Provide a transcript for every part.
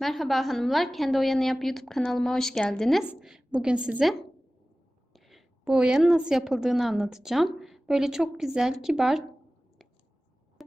Merhaba hanımlar, Kendi Oyanı Yap YouTube kanalıma hoş geldiniz. Bugün size bu oyanın nasıl yapıldığını anlatacağım. Böyle çok güzel, kibar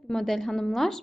model hanımlar.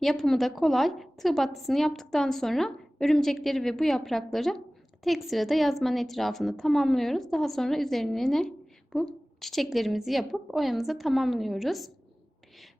Yapımı da kolay. Tığ battısını yaptıktan sonra örümcekleri ve bu yaprakları tek sırada yazmanın etrafını tamamlıyoruz. Daha sonra üzerine bu çiçeklerimizi yapıp oyamızı tamamlıyoruz.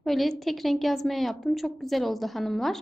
Böyle tek renk yazmaya yaptım. Çok güzel oldu hanımlar.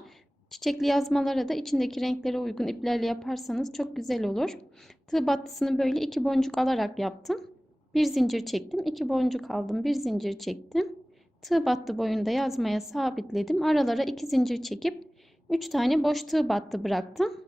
Çiçekli yazmalara da içindeki renklere uygun iplerle yaparsanız çok güzel olur. Tığ battısını böyle iki boncuk alarak yaptım. Bir zincir çektim. iki boncuk aldım. Bir zincir çektim. Tığ battı boyunda yazmaya sabitledim. Aralara iki zincir çekip 3 tane boş tığ battı bıraktım.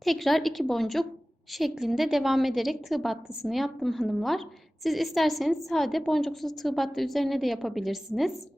Tekrar iki boncuk şeklinde devam ederek tığ battısını yaptım hanımlar. Siz isterseniz sade boncuksuz tığ battı üzerine de yapabilirsiniz.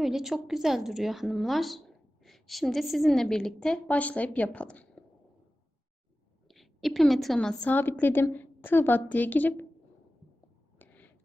Böyle çok güzel duruyor hanımlar. Şimdi sizinle birlikte başlayıp yapalım. İpimi tığıma sabitledim. Tığ battıya girip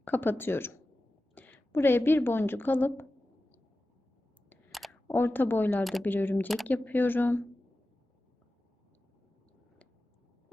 kapatıyorum. Buraya bir boncuk alıp orta boylarda bir örümcek yapıyorum.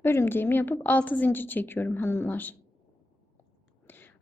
Örümceğimi yapıp 6 zincir çekiyorum hanımlar.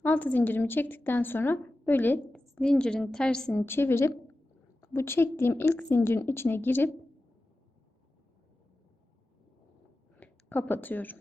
6 zincirimi çektikten sonra böyle zincirin tersini çevirip bu çektiğim ilk zincirin içine girip kapatıyorum.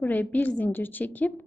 Buraya bir zincir çekip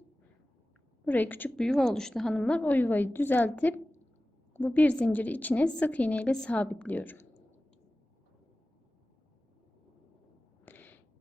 buraya küçük bir yuva oluştu hanımlar. O yuvayı düzeltip bu bir zinciri içine sık iğne ile sabitliyorum.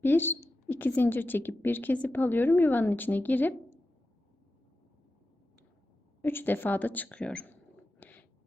Bir, iki zincir çekip bir kez ip alıyorum. Yuvanın içine girip 3 defa da çıkıyorum.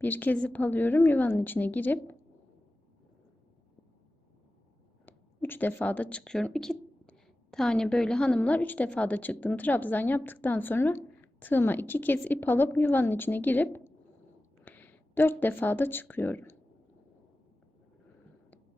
Bir kez ip alıyorum. Yuvanın içine girip 3 defa da çıkıyorum. 2 tane böyle hanımlar 3 defa da çıktım. Trabzan yaptıktan sonra tığıma 2 kez ip alıp yuvanın içine girip 4 defa da çıkıyorum.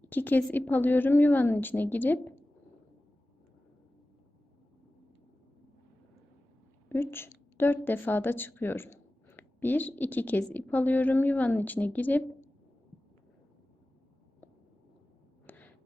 2 kez ip alıyorum. Yuvanın içine girip 3 4 defa da çıkıyorum. 1 2 kez ip alıyorum yuvanın içine girip.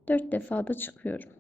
4 defa da çıkıyorum.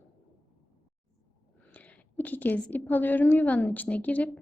2 kez ip alıyorum yuvanın içine girip.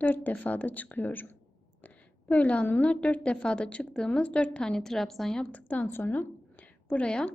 4 defa da çıkıyorum. Böyle hanımlar 4 defa da çıktığımız 4 tane trabzan yaptıktan sonra buraya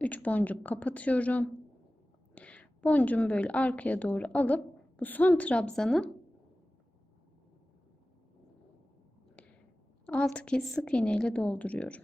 3 boncuk kapatıyorum. Boncuğumu böyle arkaya doğru alıp bu son trabzanı 6 kez sık iğne ile dolduruyorum.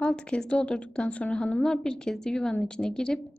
Altı kez doldurduktan sonra hanımlar bir kez de yuvanın içine girip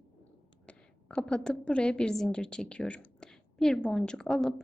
kapatıp buraya bir zincir çekiyorum. Bir boncuk alıp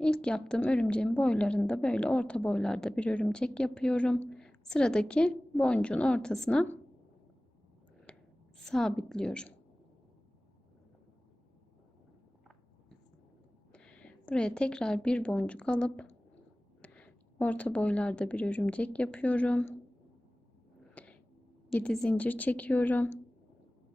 ilk yaptığım örümceğin boylarında böyle orta boylarda bir örümcek yapıyorum sıradaki boncuğun ortasına sabitliyorum. Buraya tekrar bir boncuk alıp orta boylarda bir örümcek yapıyorum. 7 zincir çekiyorum.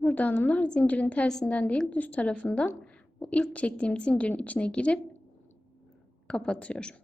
Burada hanımlar zincirin tersinden değil düz tarafından bu ilk çektiğim zincirin içine girip kapatıyorum.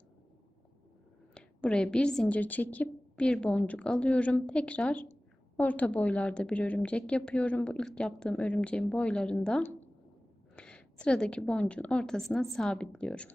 Buraya bir zincir çekip bir boncuk alıyorum. Tekrar orta boylarda bir örümcek yapıyorum. Bu ilk yaptığım örümceğin boylarında sıradaki boncuğun ortasına sabitliyorum.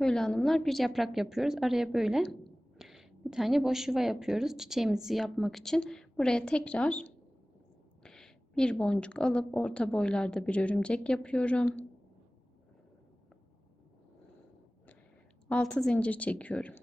Böyle hanımlar bir yaprak yapıyoruz. Araya böyle bir tane boş yuva yapıyoruz. Çiçeğimizi yapmak için. Buraya tekrar bir boncuk alıp orta boylarda bir örümcek yapıyorum. 6 zincir çekiyorum.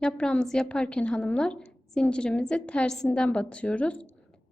Yaprağımızı yaparken hanımlar zincirimizi tersinden batıyoruz.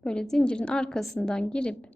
Böyle zincirin arkasından girip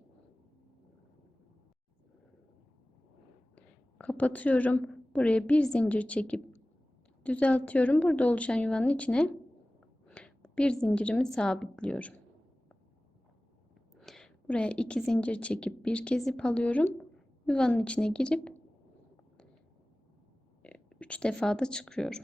kapatıyorum. Buraya bir zincir çekip düzeltiyorum. Burada oluşan yuvanın içine bir zincirimi sabitliyorum. Buraya iki zincir çekip bir kez ip alıyorum. Yuvanın içine girip 3 defa da çıkıyorum.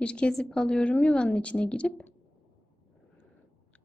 Bir kez ip alıyorum yuvanın içine girip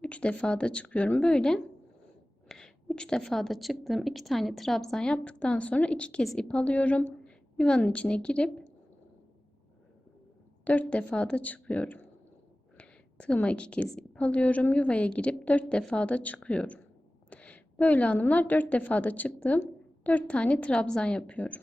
3 defa da çıkıyorum. Böyle 3 defa da çıktığım iki tane trabzan yaptıktan sonra iki kez ip alıyorum. Yuvanın içine girip 4 defa da çıkıyorum. Tığıma iki kez ip alıyorum. Yuvaya girip 4 defa da çıkıyorum. Böyle hanımlar 4 defa da çıktığım 4 tane trabzan yapıyorum.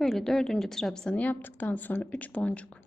Böyle dördüncü trabzanı yaptıktan sonra 3 boncuk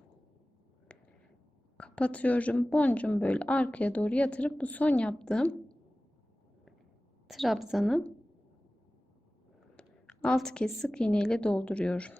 kapatıyorum. Boncuğumu böyle arkaya doğru yatırıp bu son yaptığım trabzanı 6 kez sık iğne ile dolduruyorum.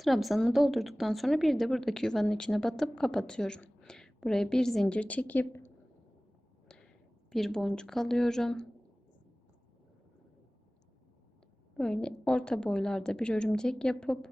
Trabzanımı doldurduktan sonra bir de buradaki yuvanın içine batıp kapatıyorum. Buraya bir zincir çekip bir boncuk alıyorum. Böyle orta boylarda bir örümcek yapıp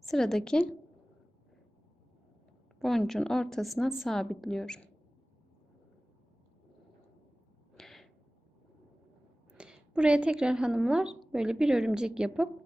sıradaki boncuğun ortasına sabitliyorum. Buraya tekrar hanımlar böyle bir örümcek yapıp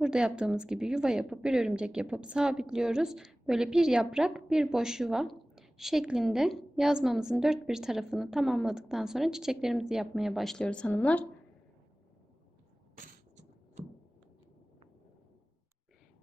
Burada yaptığımız gibi yuva yapıp bir örümcek yapıp sabitliyoruz. Böyle bir yaprak bir boş yuva şeklinde yazmamızın dört bir tarafını tamamladıktan sonra çiçeklerimizi yapmaya başlıyoruz hanımlar.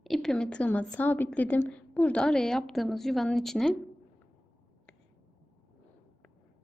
İpimi tığıma sabitledim. Burada araya yaptığımız yuvanın içine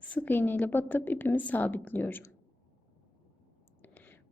sık iğne ile batıp ipimi sabitliyorum.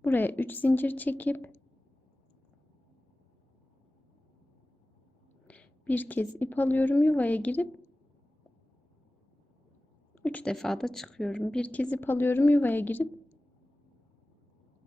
Buraya 3 zincir çekip bir kez ip alıyorum yuvaya girip 3 defa da çıkıyorum. Bir kez ip alıyorum yuvaya girip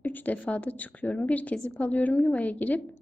3 defa da çıkıyorum. Bir kez ip alıyorum yuvaya girip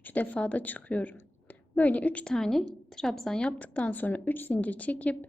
3 defa da çıkıyorum. Böyle 3 tane trabzan yaptıktan sonra 3 zincir çekip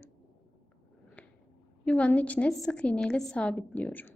yuvanın içine sık iğne ile sabitliyorum.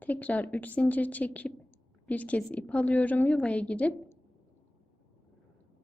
Tekrar 3 zincir çekip bir kez ip alıyorum yuvaya girip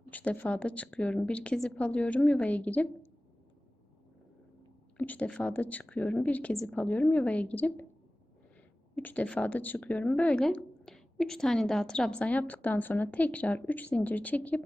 3 defa da çıkıyorum. Bir kez ip alıyorum yuvaya girip 3 defa da çıkıyorum. Bir kez ip alıyorum yuvaya girip 3 defa da çıkıyorum. Böyle 3 tane daha trabzan yaptıktan sonra tekrar 3 zincir çekip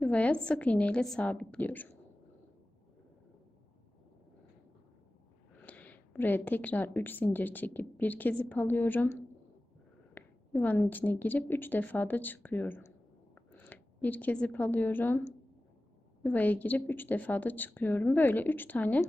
yuvaya sık iğne ile sabitliyorum. Buraya tekrar 3 zincir çekip bir kez ip alıyorum yuvanın içine girip 3 defa da çıkıyorum. Bir kez ip alıyorum. Yuvaya girip 3 defa da çıkıyorum. Böyle 3 tane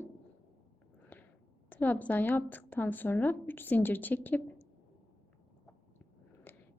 trabzan yaptıktan sonra 3 zincir çekip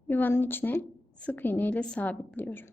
yuvanın içine sık iğne ile sabitliyorum.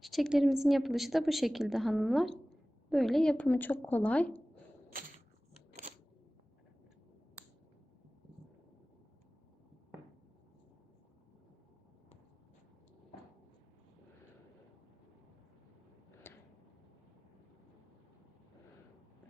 Çiçeklerimizin yapılışı da bu şekilde hanımlar. Böyle yapımı çok kolay.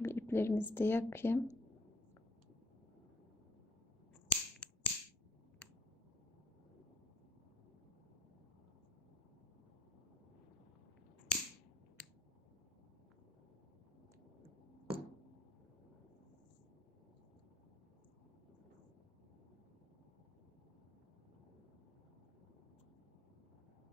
Böyle iplerimizi de yakayım.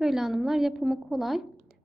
Böyle hanımlar yapımı kolay.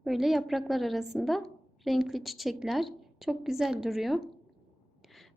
Böyle yapraklar arasında renkli çiçekler. Çok güzel duruyor.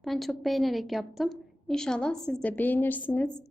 Ben çok beğenerek yaptım. İnşallah siz de beğenirsiniz.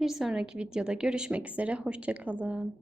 Bir sonraki videoda görüşmek üzere. Hoşçakalın.